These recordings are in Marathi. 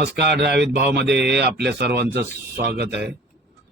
नमस्कार ड्रावित भावमध्ये आपल्या सर्वांचं स्वागत आहे.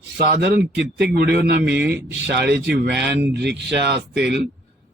साधारण कित्येक व्हिडिओना मी शाळेची व्हॅन रिक्षा असतील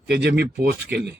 ते जे मी पोस्ट केले.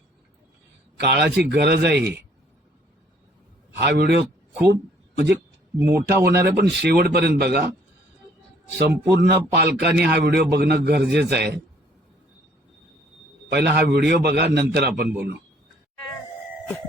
काळाची गरज आहे ही. हा व्हिडिओ खूप म्हणजे मोठा होणार आहे पण शेवटपर्यंत बघा. संपूर्ण पालकांनी हा व्हिडिओ बघणं गरजेचं आहे. पहिला हा व्हिडिओ बघा नंतर आपण बोलू.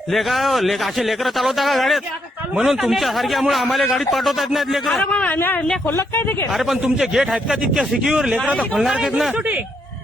लेखा लेख असे लेकरं चालवता का गाड्यात म्हणून तुमच्या सारख्यामुळे आम्हाला गाडीत पाठवता येत नाहीत अरे लेकरं खोललं काय ते अरे पण तुमचे गेट आहेत का तितके सिक्युअर? लेकरं तर खोलणार आहेत ना. सुटी.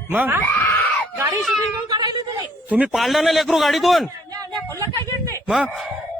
मग? हा? गाडी तुम्ही. तुम्ही पाडलं ना लेकरू गाडीतून? खोललं काय ते? मग?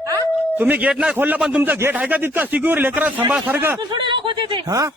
हा? तुम्ही गेट नाही खोललं पण तुमचं गेट आहे का तितका सिक्युअर लेकरा सांभाळ सारखं तू थोडे लोक होते ते. हा?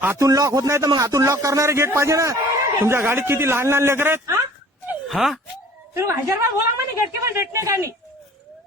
आतून लॉक होत नाही तर मग आतून लॉक करणारे गेट पाहिजे ना. तुमच्या गाडीत किती लहान लहान लेकर आहेत? हा? हा? तुम्ही हजार बोला म्हणे के नाही?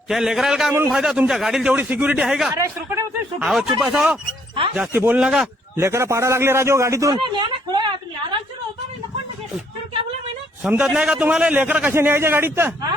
त्या लेकराला काय म्हणून फायदा? तुमच्या गाडीत तेवढी सिक्युरिटी आहे का? अरे सुटी आवाज चुप असाव हा? जास्ती बोल नका. लेकरं पाडा लागले राजो गाडीतून. खोलो तुम्ही आरामशीर होता नाही नको ना गेट फिर क्या बोला मैंने? समजत नाही का तुम्हाला? लेकरं कसे न्यायचे गाडीत? तर हा?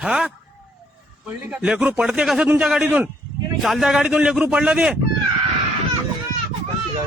हा? लेकरू पडते कसं तुमच्या गाडीतून? चालत्या गाडीतून लेकरू पडलं ते.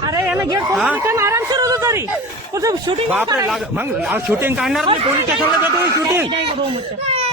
अरे यानं गेट आरामशीर होतो तरी. कुठं शूटिंग बापरे लाग मग शूटिंग काढणार नाही पोलीस स्टेशनला देतो शूटिंग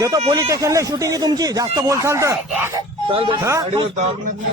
देतो पोलीस स्टेशनला शूटिंग आहे तुमची. जास्त बोलचाल तर. हा?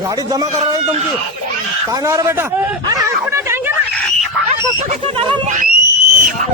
गाडीत जमा करा नाही तुमची. काय नाव रे बेटा?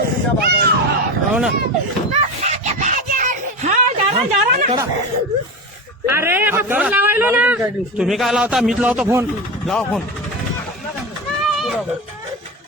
हो ना. अरे मग फोन लावायलो ना. तुम्ही काय लावता? मीच लावतो फोन लावा फोन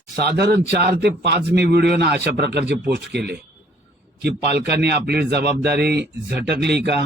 साधारण चार ते पाच मी व्हिडिओ ना अशा प्रकारचे पोस्ट केले. की पालकांनी आपली जबाबदारी झटकली का?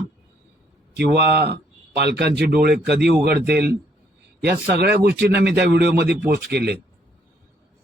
किंवा पालकांचे डोळे कधी उघडतील? या सगळ्या गोष्टींना मी त्या व्हिडिओमध्ये पोस्ट केले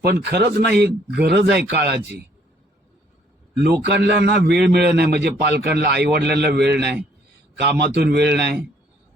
पण खरंच ना ही गरज आहे काळाची. लोकांना ना वेळ मिळत नाही म्हणजे पालकांना आई वडिलांना वेळ नाही कामातून वेळ नाही.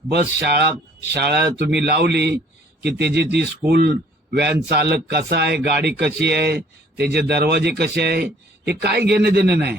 बस शाळा शाळा तुम्ही लावली की त्याची ती स्कूल व्हॅन चालक कसा आहे गाडी कशी आहे त्याचे दरवाजे कसे आहे हे काय घेणं देणं नाही.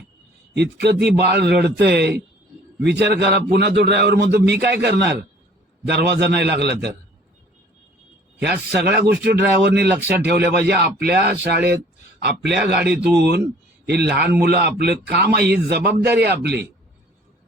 इतकं ती बाळ रडतंय. विचार करा पुन्हा तो ड्रायव्हर म्हणतो मी काय करणार? दरवाजा नाही लागला तर. ह्या सगळ्या गोष्टी ड्रायव्हरनी लक्षात ठेवल्या पाहिजे. आपल्या शाळेत आपल्या गाडीतून ही लहान मुलं आपलं काम आहे ही जबाबदारी आहे आपली.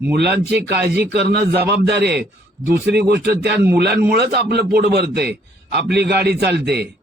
मुलांची काळजी करणं जबाबदारी आहे. दुसरी गोष्ट त्या मुलांमुळेच आपलं पोट भरतंय. आपली गाडी चालते.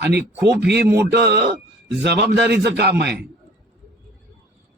आणि खूप ही मोठं जबाबदारीचं काम आहे.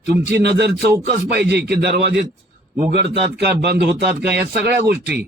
तुमची नजर चौकस पाहिजे की दरवाजे उघडतात का बंद होतात का या सगळ्या गोष्टी.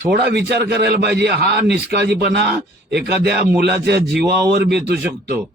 थोडा विचार करायला पाहिजे. हा निष्काळजीपणा एखाद्या मुलाच्या जीवावर बेतू शकतो.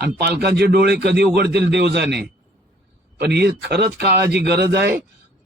आणि पालकांचे डोळे कधी उघडतील देव जाणे पण ही खरंच काळाची गरज आहे.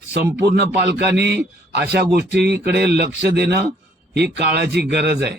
संपूर्ण पालकांनी अशा गोष्टीकडे लक्ष देणं ही काळाची गरज आहे.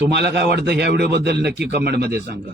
तुम्हाला काय वाटतं ह्या व्हिडिओबद्दल नक्की कमेंटमध्ये सांगा.